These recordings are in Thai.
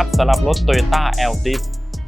ครับสำหรับรถ Toyota Altis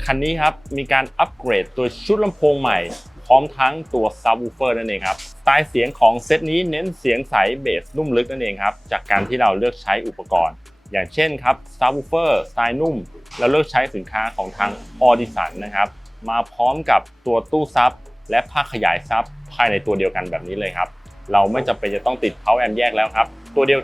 คันนี้ครับมีการอัปเกรดตัวชุดลำโพงใหม่ พร้อมทั้งตัว Subwoofer นั่นเองครับสไตล์เสียงของเซตนี้เน้นเสียงใสเบสนุ่มลึกนั่นเองครับจากการที่เราเลือกใช้อุปกรณ์ อย่างเช่นครับ Subwoofer สไตล์นุ่ม เราเลือกใช้สินค้าของทาง Audison นะครับมาพร้อมกับตัวตู้ซับและผ้าขยายซับภายในตัวเดียวกันแบบนี้เลยครับเราไม่จำเป็นจะต้องติด power amp แยกแล้วครับ ตัวเดียว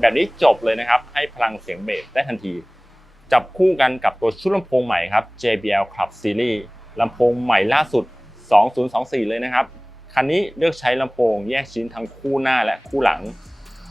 แบบนี้จบเลยนะครับ ให้พลังเสียงเบสได้ทันที จับคู่กันกับตัวชุดลำโพงใหม่ครับ JBL Club Series ลำโพงใหม่ล่าสุด 2024 เลยนะครับ คันนี้เลือกใช้ลำโพงแยกชิ้นทั้งคู่หน้าและคู่หลัง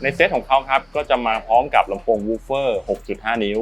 ในเซตของเขาครับก็จะมาพร้อมกับลำโพง woofer 6.5 นิ้ว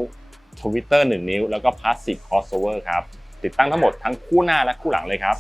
ทวิตเตอร์1นิ้ว แล้วก็ passive crossover ครับ ติดตั้งทั้งหมดทั้งคู่หน้าและคู่หลังเลยครับ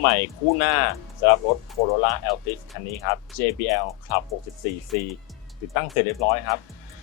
ใหม่คู่หน้าสำหรับรถ Corolla Altis คันนี้ครับ JBL Club 64C ติดตั้งเสร็จเรียบร้อยครับ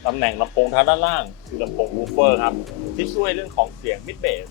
ตำแหน่งลำโพงทางด้านล่าง คือลำโพง woofer ครับ ที่ช่วยเรื่องของเสียง mid bass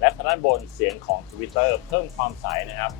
และทางด้านบนเสียงของ Twitter เพิ่มความใสนะครับ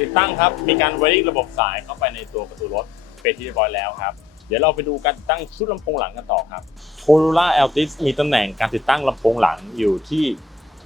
ติดตั้งครับมีการ wiring ระบบสายเข้าไปในตัวประตูรถเป็นที่เรียบร้อยแล้วครับ เดี๋ยวเราไปดูการติดตั้งชุดลำโพงหลังกันต่อครับ Corolla Altis มีตำแหน่งการติดตั้งลำโพงหลังอยู่ที่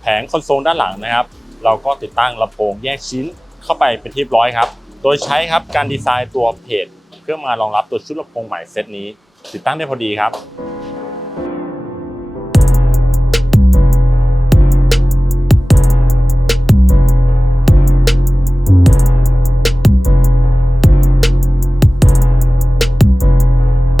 แผงคอนโซลด้านหลังนะครับ เราก็ติดตั้งลำโพงแยกชิ้น เข้าไปเป็นที่ร้อยครับ โดยใช้ครับการดีไซน์ตัวเพจเพื่อมารองรับตัวชุดลำโพงใหม่เซตนี้ ติดตั้งได้พอดีครับ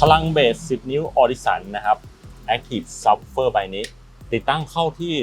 พลังเบส 10 นิ้วออดิสันนะครับ Active Subwoofer ใบนี้ ติดตั้งเข้าที่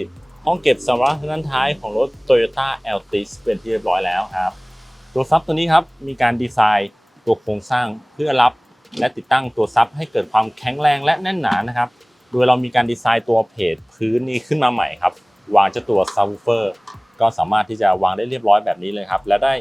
ห้องเก็บสัมภาระทางด้านท้ายของรถ Toyota Altis เป็นที่เรียบร้อยแล้วครับ ตัวซับตัวนี้ครับมีการดีไซน์ตัวโครงสร้างเพื่อรับและติดตั้งตัวซับให้เกิดความแข็งแรงและแน่นหนานะครับ โดยเรามีการดีไซน์ตัวเพจพื้นนี้ขึ้นมาใหม่ครับ วางเจ้าตัว Subwoofer ก็สามารถที่จะวางได้เรียบร้อยแบบนี้เลยครับ และได้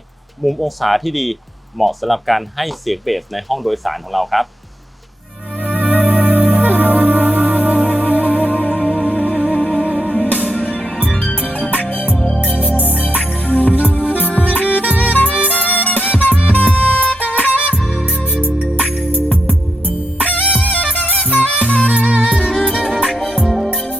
มุมองศาที่ดีเหมาะสำหรับการให้เสียงเบสในห้องโดยสารของเราครับ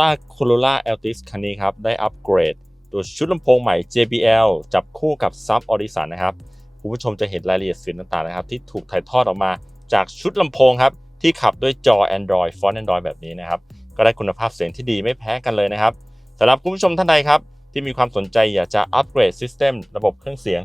Toyota Corolla Altis คันนี้ครับ ได้อัปเกรด ตัวชุดลำโพงใหม่ JBL จับคู่กับ Sub Audison นะครับ คุณผู้ชมจะเห็นรายละเอียดเสียงต่างๆนะครับ ที่ถูกถ่ายทอดออกมาจากชุดลำโพงครับ ที่ขับด้วยจอ Android ฟอนต์ Android แบบนี้นะครับ ก็ได้คุณภาพเสียงที่ดีไม่แพ้กันเลยนะครับสำหรับคุณผู้ชมท่านใดครับ ที่มีความสนใจอยากจะอัปเกรด System ระบบเครื่องเสียง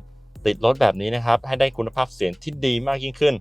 ติดรถแบบนี้นะครับให้ได้คุณภาพเสียงที่ดีมากยิ่งขึ้น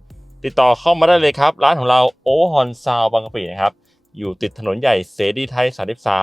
ติดต่อเข้ามาได้เลยครับ ร้านของเรา Overhorn Sound บางกะปินะครับ อยู่ติดถนนใหญ่เสรีไทย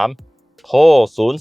33 โทร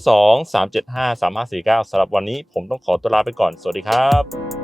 02 375 3549สำหรับวันนี้ผมต้องขอตัวลาไปก่อน สวัสดีครับ